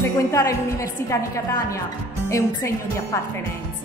frequentare l'Università di Catania è un segno di appartenenza,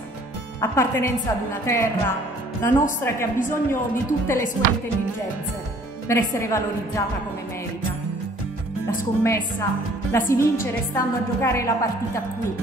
appartenenza ad una terra, la nostra, che ha bisogno di tutte le sue intelligenze per essere valorizzata come merita. La scommessa la si vince restando a giocare la partita qui,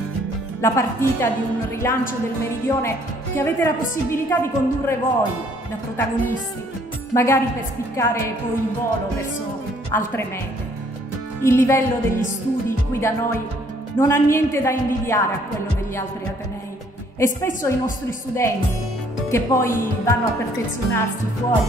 la partita di un rilancio del meridione che avete la possibilità di condurre voi da protagonisti, magari per spiccare poi il volo verso altre mete. Il livello degli studi qui da noi non ha niente da invidiare a quello degli altri Atenei e spesso i nostri studenti, che poi vanno a perfezionarsi fuori,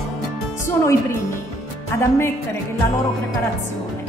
sono i primi ad ammettere che la loro preparazione,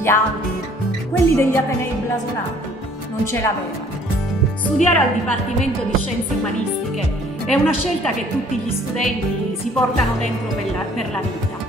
gli altri, quelli degli Atenei blasonati, non ce l'avevano. Studiare al Dipartimento di Scienze Umanistiche è una scelta che tutti gli studenti si portano dentro per la, per la vita.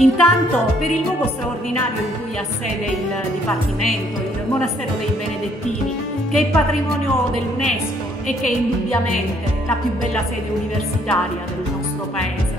Intanto, per il luogo straordinario in cui ha sede il Dipartimento, il Monastero dei Benedettini, che è patrimonio dell'UNESCO e che è indubbiamente la più bella sede universitaria del nostro Paese.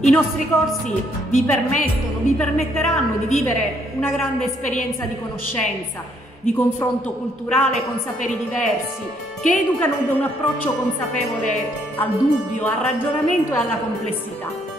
I nostri corsi vi permettono, vi permetteranno di vivere una grande esperienza di conoscenza, di confronto culturale con saperi diversi, che educano da un approccio consapevole al dubbio, al ragionamento e alla complessità.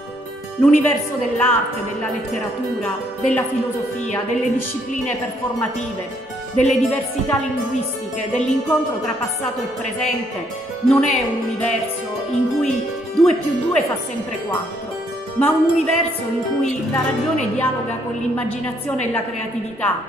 L'universo dell'arte, della letteratura, della filosofia, delle discipline performative, delle diversità linguistiche, dell'incontro tra passato e presente, non è un universo in cui 2 più 2 fa sempre 4 ma un universo in cui la ragione dialoga con l'immaginazione e la creatività,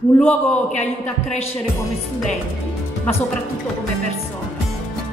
un luogo che aiuta a crescere come studenti, ma soprattutto come persone.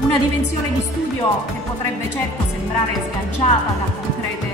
Una dimensione di studio che potrebbe certo sembrare sganciata da concrete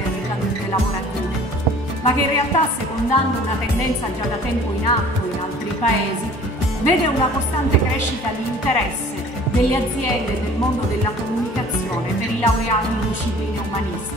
ricadute lavorative, ma che in realtà, secondando una tendenza già da tempo in atto in altri paesi, vede una costante crescita di interesse delle aziende del mondo della comunicazione per i laureati in discipline umanistiche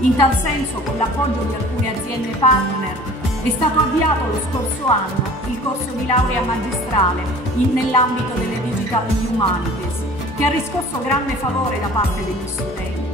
in tal senso, con l'appoggio di alcune aziende partner, è stato avviato lo scorso anno il corso di laurea magistrale nell'ambito delle Digital Humanities, che ha riscosso grande favore da parte degli studenti.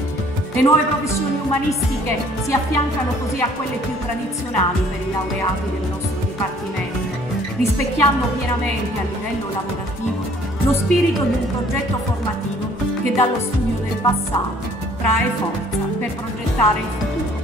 Le nuove professioni umanistiche si affiancano così a quelle più tradizionali per i laureati del nostro Dipartimento, rispecchiando pienamente a livello lavorativo lo spirito di un progetto formativo che dallo studio del passato trae forza per progettare il futuro.